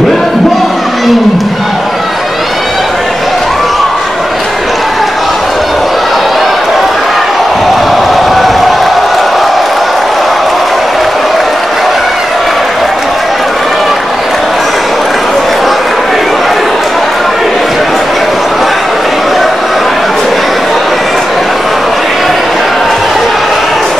Red one.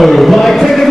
by Kennedy.